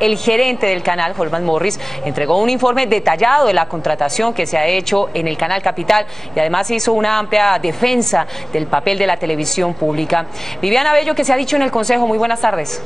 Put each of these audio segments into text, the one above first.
El gerente del canal, Holman Morris, entregó un informe detallado de la contratación que se ha hecho en el canal Capital y además hizo una amplia defensa del papel de la televisión pública. Viviana Bello, que se ha dicho en el Consejo, muy buenas tardes.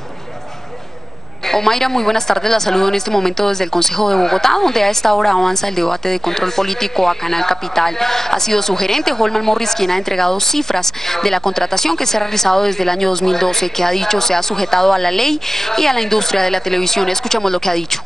Omaira, muy buenas tardes. La saludo en este momento desde el Consejo de Bogotá, donde a esta hora avanza el debate de control político a Canal Capital. Ha sido su gerente, Holman Morris, quien ha entregado cifras de la contratación que se ha realizado desde el año 2012, que ha dicho se ha sujetado a la ley y a la industria de la televisión. Escuchemos lo que ha dicho.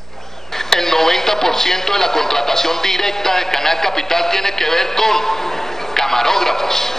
El 90% de la contratación directa de Canal Capital tiene que ver con camarógrafos,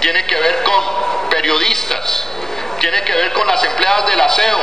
tiene que ver con periodistas, tiene que ver con las empleadas del aseo,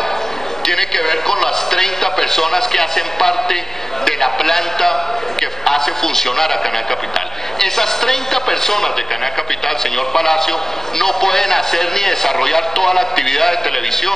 tiene que ver con las 30 personas que hacen parte de la planta que hace funcionar a Canal Capital. Esas 30 personas de Canal Capital, señor Palacio, no pueden hacer ni desarrollar toda la actividad de televisión.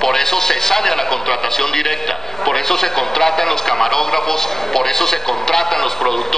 Por eso se sale a la contratación directa, por eso se contratan los camarógrafos, por eso se contratan los productores,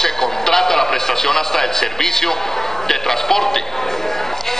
se contrata la prestación hasta el servicio de transporte.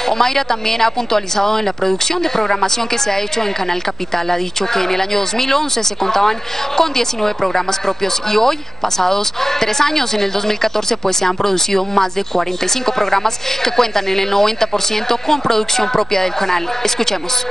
Omaira también ha puntualizado en la producción de programación que se ha hecho en Canal Capital. Ha dicho que en el año 2011 se contaban con 19 programas propios y hoy, pasados tres años, en el 2014, pues se han producido más de 45 programas que cuentan en el 90% con producción propia del canal. Escuchemos.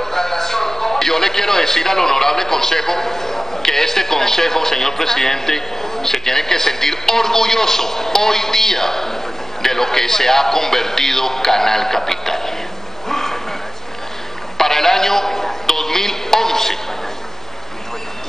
Yo le quiero decir al honorable consejo que este consejo, señor presidente, se tiene que sentir orgulloso hoy día de lo que se ha convertido Canal Capital. Para el año 2011,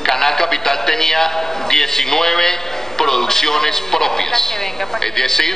Canal Capital tenía 19 producciones propias, es decir,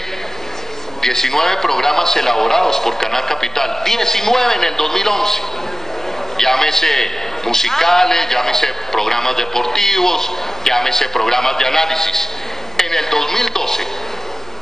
19 programas elaborados por Canal Capital, 19 en el 2011 llámese musicales, llámese programas deportivos, llámese programas de análisis. En el 2012,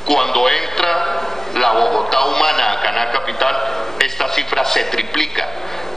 cuando entra la Bogotá Humana a Canal Capital, esta cifra se triplica.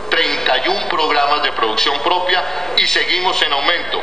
31 programas de producción propia y seguimos en aumento.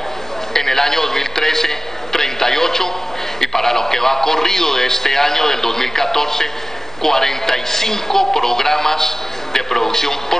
En el año 2013, 38 y para lo que va corrido de este año, del 2014, 45 programas de producción propia.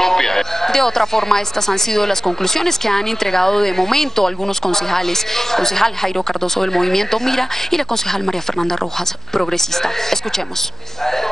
De otra forma, estas han sido las conclusiones que han entregado de momento algunos concejales, el concejal Jairo Cardoso del Movimiento Mira y la concejal María Fernanda Rojas, progresista. Escuchemos.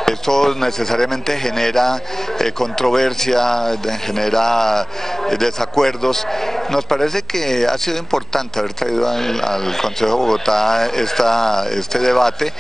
Esto necesariamente genera eh, controversia, genera eh, desacuerdos. Nos parece que ha sido importante haber traído al, Consejo de Bogotá esta, este debate.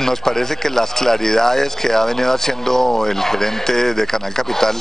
Nos parece que las claridades que ha venido haciendo el gerente de Canal Capital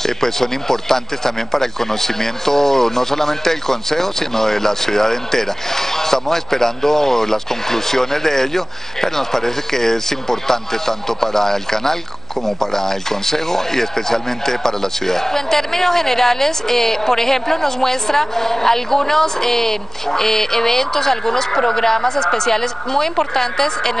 eh, pues son importantes también para el conocimiento no solamente del Consejo, sino de la ciudad entera. Estamos esperando las conclusiones de ello, pero nos parece que es importante tanto para el canal como para el Consejo y especialmente para la ciudad. En términos generales, eh, por ejemplo, nos muestra algunos eh, eh, eventos, algunos programas especiales muy importantes en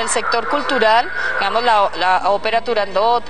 el sector cultural, digamos la, ópera Turandot,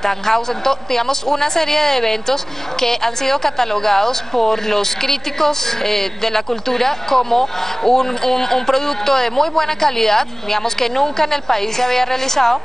Tannhausen, digamos una serie de eventos que han sido catalogados por los críticos de la cultura como un, un, producto de muy buena calidad, digamos que nunca en el país se había realizado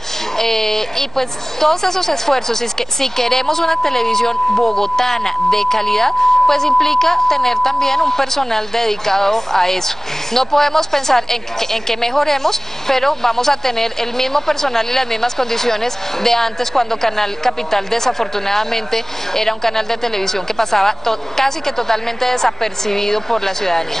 y pues todos esos esfuerzos, si, queremos una televisión bogotana de calidad, pues implica tener también un personal dedicado a eso. No podemos pensar en que, en que mejoremos, pero vamos a tener el mismo personal y las mismas condiciones de antes cuando Canal Capital desafortunadamente era un canal de televisión que pasaba casi que totalmente desapercibido por la ciudadanía.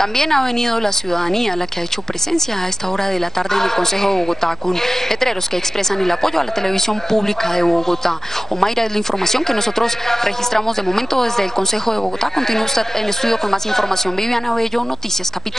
También ha venido la ciudadanía, la que ha hecho presencia a esta hora de la tarde en el Consejo de Bogotá con letreros que expresan el apoyo a la televisión pública de Bogotá. Omaira es la información que nosotros registramos de momento desde el Consejo de Bogotá. Continúa usted en estudio con más información. Viviana Bello, Noticias Capital.